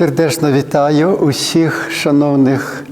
Сердечно вітаю усіх шановних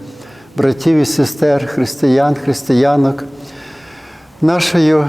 братів і сестер, християн, християнок, нашою,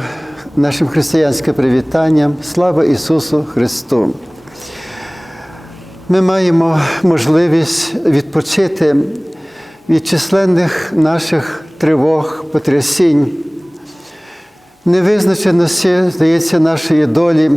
нашим християнським привітанням. Слава Ісусу Христу! Ми маємо можливість відпочити від численних наших тривог, потрясінь, невизначеності, здається, нашої долі.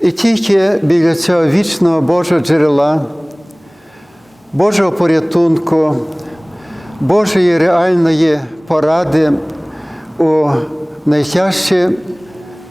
І тільки біля цього вічного Божого джерела, Божого порятунку, Божої реальної поради у найтяжчі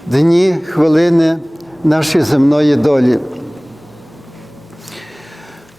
дні, хвилини нашої земної долі.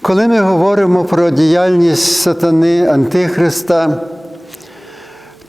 Коли ми говоримо про діяльність сатани Антихриста,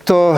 то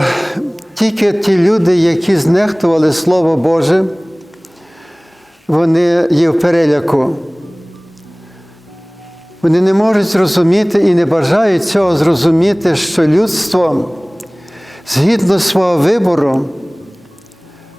тільки ті люди, які знехтували Слово Боже, вони є в переляку. Вони не можуть зрозуміти і не бажають цього зрозуміти, що людство згідно свого вибору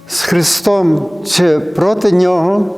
з Христом чи проти Нього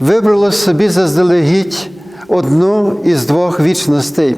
вибрало собі заздалегідь одну із двох вічностей.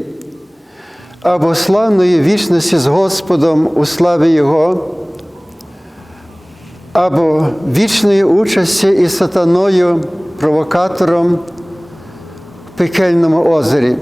Або славної вічності з Господом у славі Його, або вічної участі із сатаною, провокатором пекельному озері.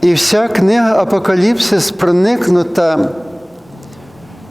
І вся книга Апокаліпсис проникнута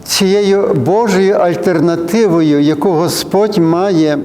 цією Божою альтернативою, яку Господь має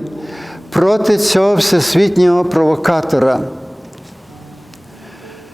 проти цього всесвітнього провокатора.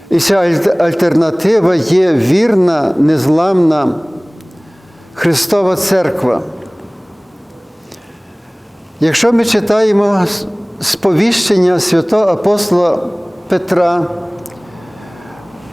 І ця альтернатива є вірна, незламна Христова Церква. Якщо ми читаємо сповіщення святого апостола Петра,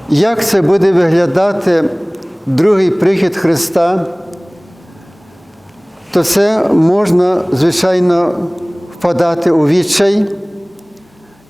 як це буде виглядати другий прихід Христа, то це можна, звичайно, впадати у відчай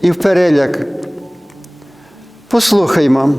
і в переляк. Послухаймо,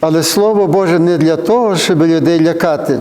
але Слово Боже не для того, щоб людей лякати,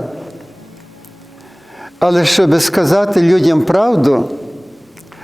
але щоб сказати людям правду,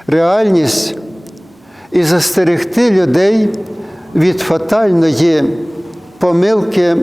реальність і застерегти людей від фатальної помилки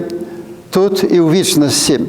тут і у вічності.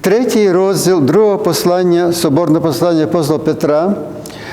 Третій розділ другого послання, соборного послання апостола Петра,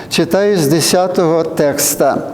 читаю з 10-го текста.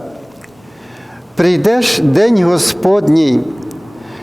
Прийдеш день Господній,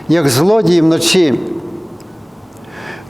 як злодій вночі,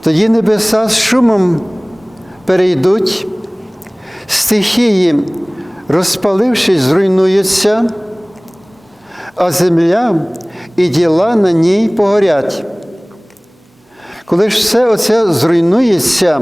тоді небеса з шумом перейдуть, стихії, розпалившись, зруйнуються, а земля і діла на ній погорять. Коли ж все оце зруйнується,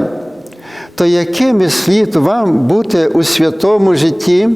то якими слід вам бути у святому житті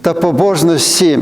та побожності,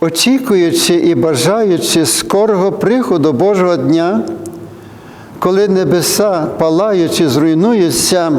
очікуючи і бажаючи скорого приходу Божого дня, коли небеса, палаючи, зруйнуються,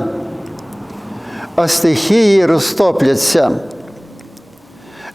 а стихії розтопляться.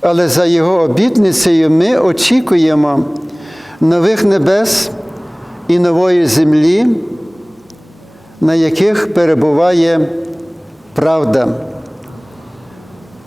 Але за його обітницею ми очікуємо нових небес і нової землі, на яких перебуває правда.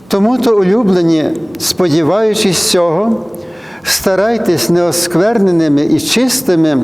Тому то, улюблені, сподіваючись цього, старайтесь неоскверненими і чистими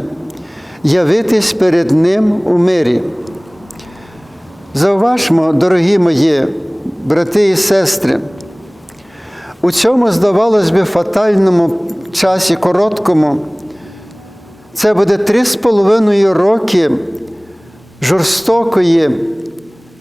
явитись перед Ним у мирі. Зауважмо, дорогі мої брати і сестри, у цьому, здавалось би, фатальному часі, короткому, це буде три з половиною роки жорстокої,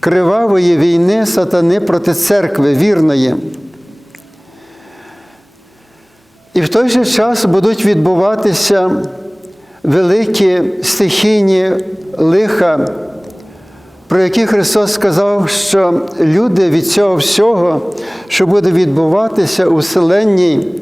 кривавої війни сатани проти церкви вірної. І в той же час будуть відбуватися великі стихійні лиха, про які Христос сказав, що люди від цього всього, що буде відбуватися у вселенній,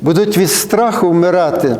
будуть від страху вмирати.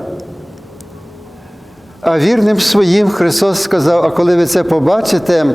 А вірним своїм Христос сказав: а коли ви це побачите,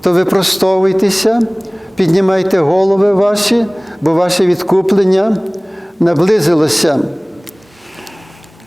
то ви простовуйтеся, піднімайте голови ваші, бо ваше відкуплення наблизилося.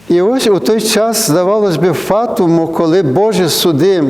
І ось у той час, здавалось би, фатуму, коли Божі суди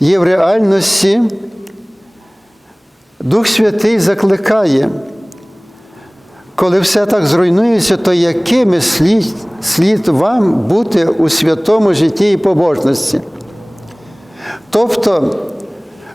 є в реальності, Дух Святий закликає Коли все так зруйнується, то якими слід, слід вам бути у святому житті і побожності? Тобто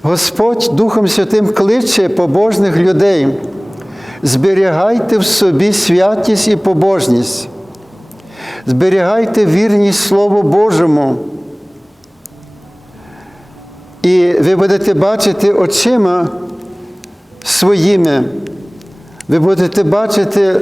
Господь Духом Святим кличе побожних людей. Зберігайте в собі святість і побожність, зберігайте вірність Слову Божому. І ви будете бачити очима своїми, ви будете бачити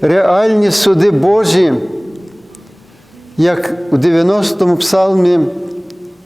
реальні суди Божі, як у 90-му псалмі,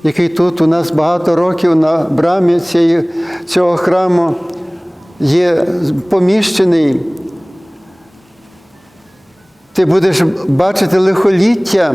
який тут у нас багато років на брамі цієї, цього храму є поміщений. Ти будеш бачити лихоліття,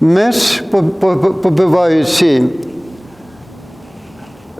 меч побиваючий,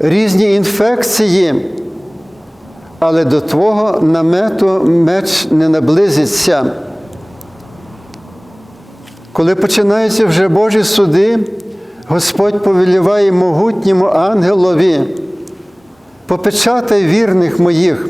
різні інфекції, але до твого намету меч не наблизиться. Коли починаються вже Божі суди, Господь повеліває могутньому ангелові, попечатай вірних моїх,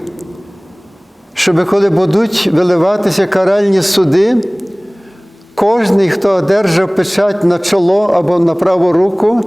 щоб коли будуть виливатися каральні суди, кожний, хто одержав печать на чоло або на праву руку,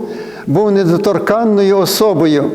був недоторканною особою.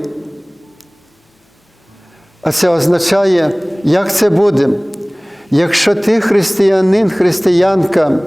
А це означає, як це буде, якщо ти християнин, християнка,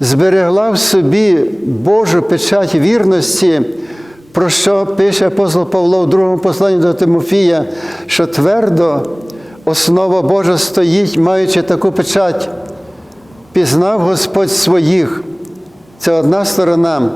зберегла в собі Божу печать вірності, про що пише апостол Павло в другому посланні до Тимофія, що твердо основа Божа стоїть, маючи таку печать, пізнав Господь своїх. Це одна сторона,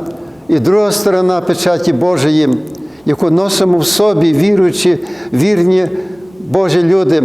і друга сторона печаті Божої, яку носимо в собі, віруючи, вірні Божі люди.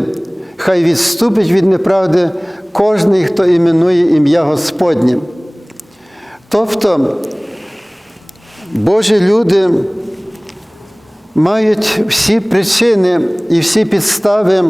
Хай відступить від неправди кожний, хто іменує ім'я Господнє. Тобто Божі люди мають всі причини і всі підстави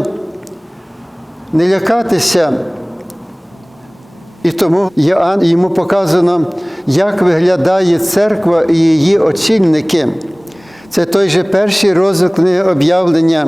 не лякатися. І тому йому показано, як виглядає церква і її очільники. Це той же перший розділ об'явлення.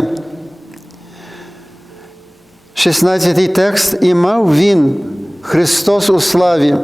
16 текст. І мав він, Христос у славі,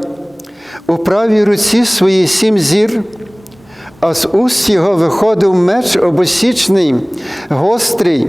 у правій руці своїй сім зір, а з уст його виходив меч обосічний, гострий,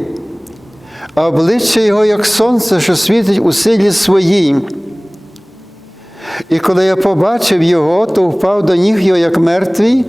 а обличчя його, як сонце, що світить у силі своїй. І коли я побачив його, то впав до ніг його, як мертвий,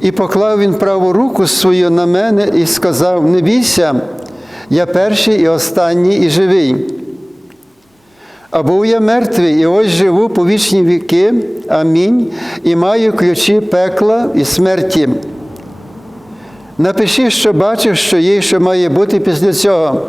і поклав він праву руку свою на мене і сказав: Не бійся, я перший і останній і живий. А був я мертвий, і ось живу по вічні віки, амінь, і маю ключі пекла і смерті. Напиши, що бачив, що є, що має бути після цього.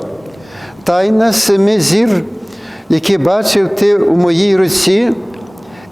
Тайна семи зір, які бачив ти у моїй руці,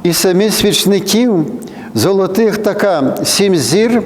і самі свічників, золотих така, сім зір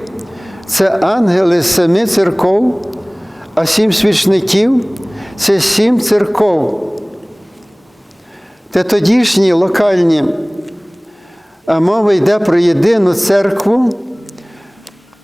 це ангели семи церков, а сім свічників це сім церков. Те тодішні локальні, а мова йде про єдину церкву,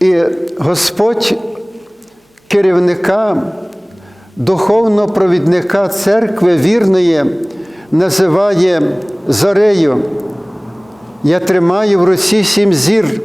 і Господь керівника, духовного провідника церкви вірної називає зорею. Я тримаю в руці сім зір,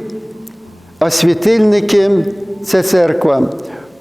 а світильники це церква.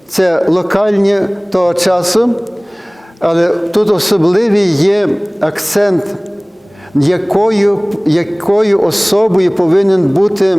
Це локальні того часу, але тут особливий є акцент, якою, якою особою повинен бути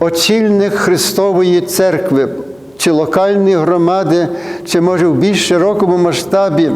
очільник Христової церкви, чи локальної громади, чи може в більш широкому масштабі.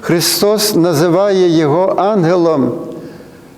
Христос називає його ангелом.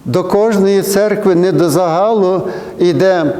До кожної церкви не до загалу йде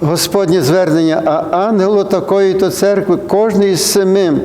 Господнє звернення, а ангелу такої-то церкви, кожної з семи.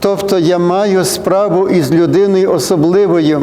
Тобто я маю справу із людиною особливою.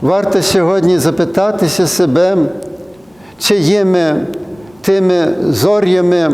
Варто сьогодні запитатися себе, чи є ми тими зор'ями,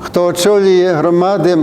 хто очолює громади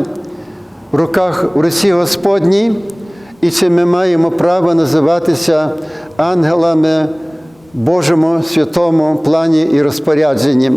в руках в Росії Господній, і чи ми маємо право називатися ангелами Божому святому плані і розпорядженні.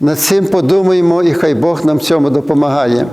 Над цим подумаємо, і хай Бог нам цьому допомагає.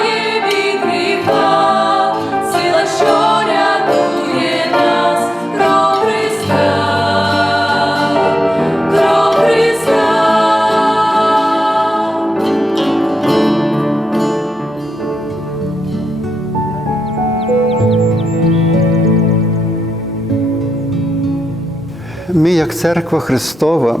Церква Христова,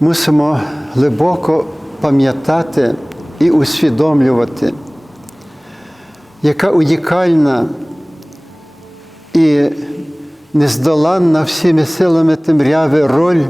мусимо глибоко пам'ятати і усвідомлювати, яка унікальна і нездоланна всіми силами темряви роль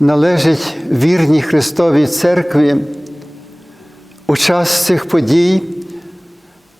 належить вірній Христовій Церкві у час цих подій,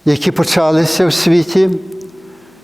які почалися в світі,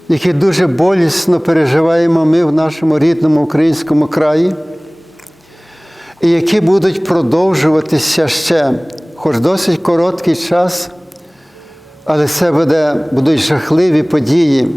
які дуже болісно переживаємо ми в нашому рідному українському краї, і які будуть продовжуватися ще, хоч досить короткий час, але це буде, будуть жахливі події.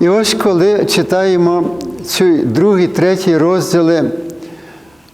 І ось коли читаємо ці другий, третій розділи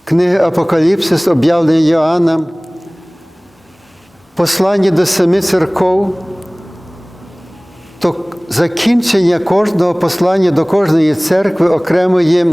книги Апокаліпсис, об'явлення Йоанна, послання до семи церков, то закінчення кожного послання до кожної церкви окремої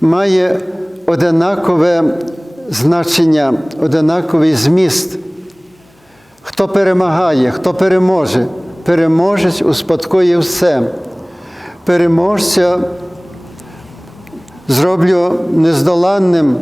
має одинакове значення, одинаковий зміст. Хто перемагає, хто переможе, переможець успадкує все. Переможця зроблю нездоланним.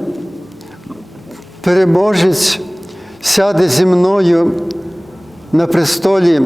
Переможець сяде зі мною на престолі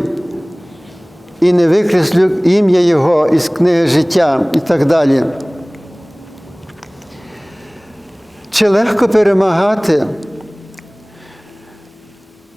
і не викреслю ім'я Його із книги життя і так далі. Чи легко перемагати?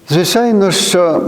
Звичайно, що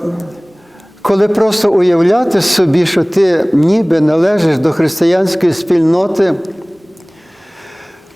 коли просто уявляти собі, що ти ніби належиш до християнської спільноти,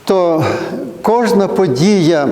то кожна подія,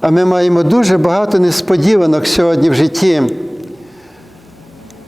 а ми маємо дуже багато несподіванок сьогодні в житті,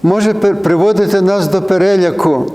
може приводити нас до переляку.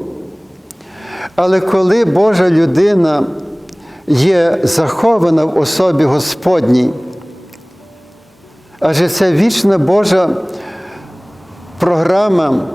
Але коли Божа людина є захована в особі Господній, адже це вічна Божа програма,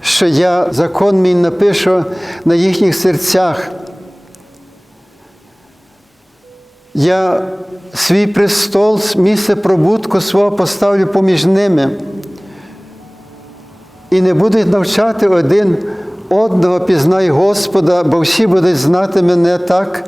що я закон мій напишу на їхніх серцях. Я свій престол, місце пробутку свого поставлю поміж ними. І не будуть навчати один одного пізнай Господа, бо всі будуть знати мене так,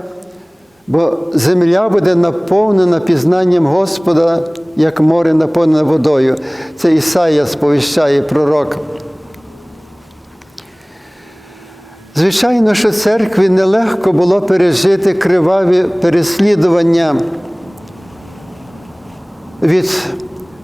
бо земля буде наповнена пізнанням Господа, як море наповнене водою. Це Ісая сповіщає пророк. Звичайно, що церкві нелегко було пережити криваві переслідування від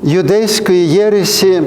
юдейської єресі,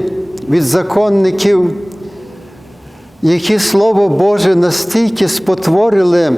від законників, які Слово Боже настільки спотворили,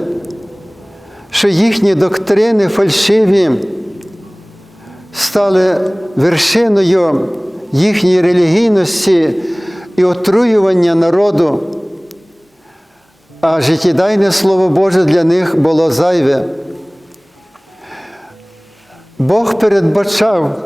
що їхні доктрини фальшиві стали вершиною їхньої релігійності і отруювання народу, а життєдайне Слово Боже для них було зайве. Бог передбачав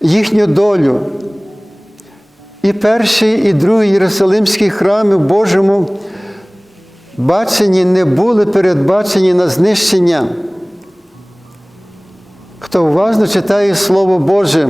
їхню долю. І перший, і другий Єрусалимський храми Божому баченні не були передбачені на знищення. Хто уважно читає Слово Боже,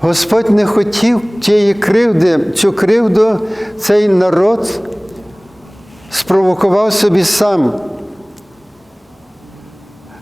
Господь не хотів тієї кривди, цю кривду цей народ спровокував собі сам.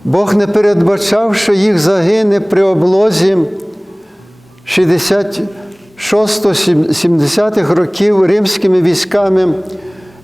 Бог не передбачав, що їх загине при облозі 66-70-х років римськими військами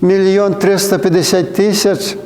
мільйон 350 тисяч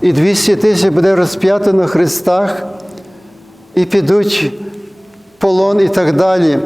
і 200 тисяч буде розп'ято на хрестах і підуть полон і так далі.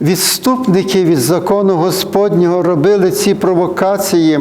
Відступники від закону Господнього робили ці провокації.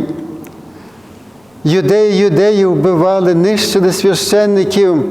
Юдеї юдеїв вбивали, нищили священників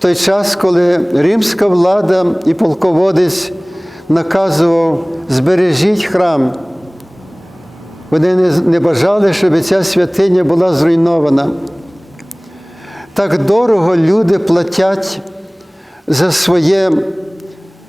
той час, коли римська влада і полководець наказував збережіть храм. Вони не бажали, щоб ця святиня була зруйнована. Так дорого люди платять за своє,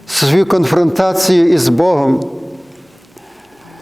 свою конфронтацію із Богом.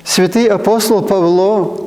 Святий апостол Павло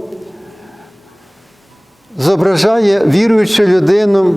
зображає віруючу людину,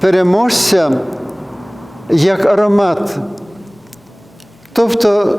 переможця як аромат. Тобто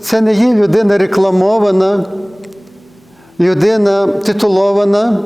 це не є людина рекламована, людина титулована,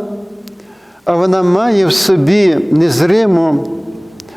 а вона має в собі незриму,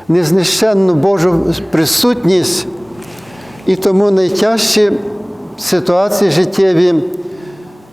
незнищенну Божу присутність, і тому найтяжчі ситуації життєві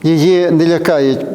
її не лякають.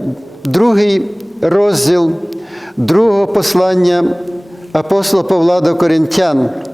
Другий розділ другого послання апостола Павла до Коринтян з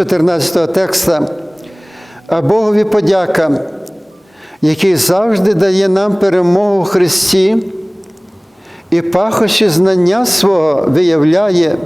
14 текста. А Богові подяка, який завжди дає нам перемогу в Христі і пахощі знання свого виявляє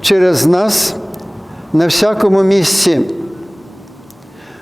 через нас на всякому місці.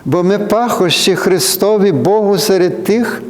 Бо ми пахощі Христові Богу серед тих,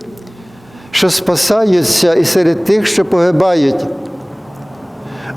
що спасаються, і серед тих, що погибають.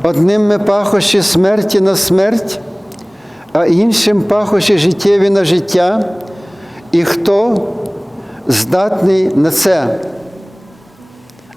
Одним ми пахощі смерті на смерть, а іншим пахощі життєві на життя, і хто здатний на це.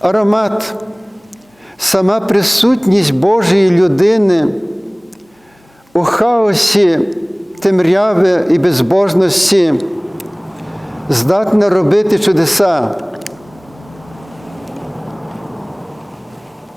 Аромат, сама присутність Божої людини у хаосі темряви і безбожності здатна робити чудеса.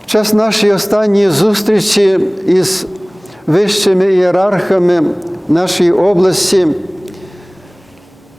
В час нашої останньої зустрічі із вищими ієрархами нашої області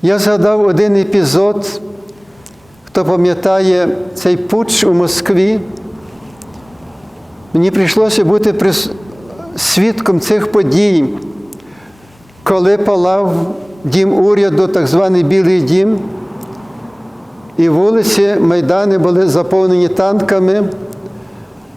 я згадав один епізод, хто пам'ятає цей путч у Москві. Мені прийшлося бути свідком цих подій, коли палав дім уряду, так званий Білий дім, і вулиці, майдани були заповнені танками,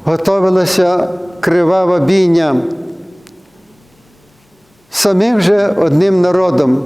готувалася кривава бійня самим же одним народом.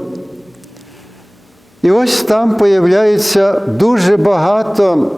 І ось там появляється дуже багато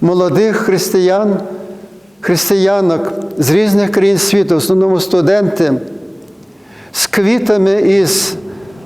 молодих християн, християнок з різних країн світу, в основному студенти, з квітами і з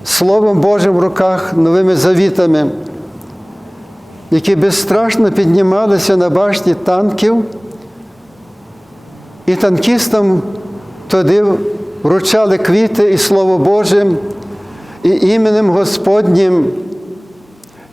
Словом Божим в руках, новими завітами, які безстрашно піднімалися на башні танків, і танкістам туди вручали квіти і Слово Боже, і іменем Господнім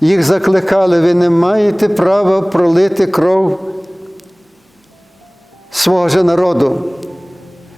їх закликали, ви не маєте права пролити кров свого же народу.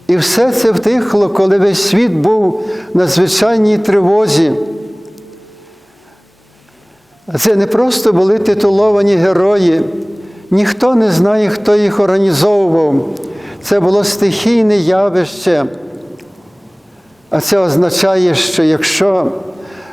І все це втихло, коли весь світ був на звичайній тривозі. Це не просто були титуловані герої, ніхто не знає, хто їх організовував. Це було стихійне явище. А це означає, що якщо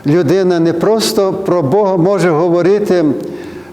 людина не просто про Бога може говорити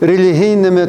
релігійними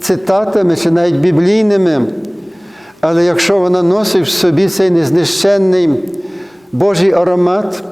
цитатами чи навіть біблійними, але якщо вона носить в собі цей незнищенний Божий аромат,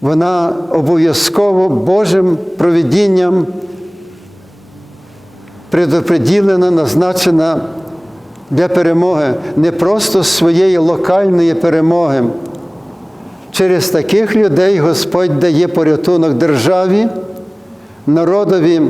вона обов'язково Божим провідінням предоприділена, назначена для перемоги, не просто своєї локальної перемоги. Через таких людей Господь дає порятунок державі, народові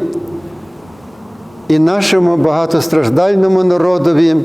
і нашому багатостраждальному народові.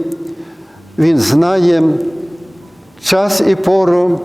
Він знає час і пору,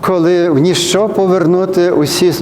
коли в ніщо повернути усі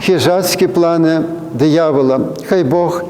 хижацькі плани диявола. Хай Бог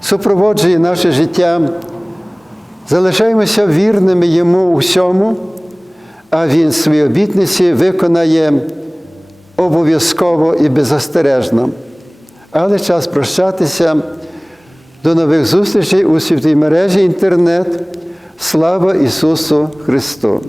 супроводжує наше життя, залишаємося вірними Йому у всьому а Він свої обітниці виконає обов'язково і беззастережно. Але час прощатися. До нових зустрічей у святій мережі інтернет. Слава Ісусу Христу!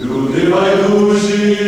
Люди байдужі,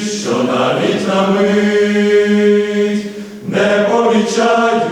що навіть на мить не помічають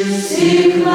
всіх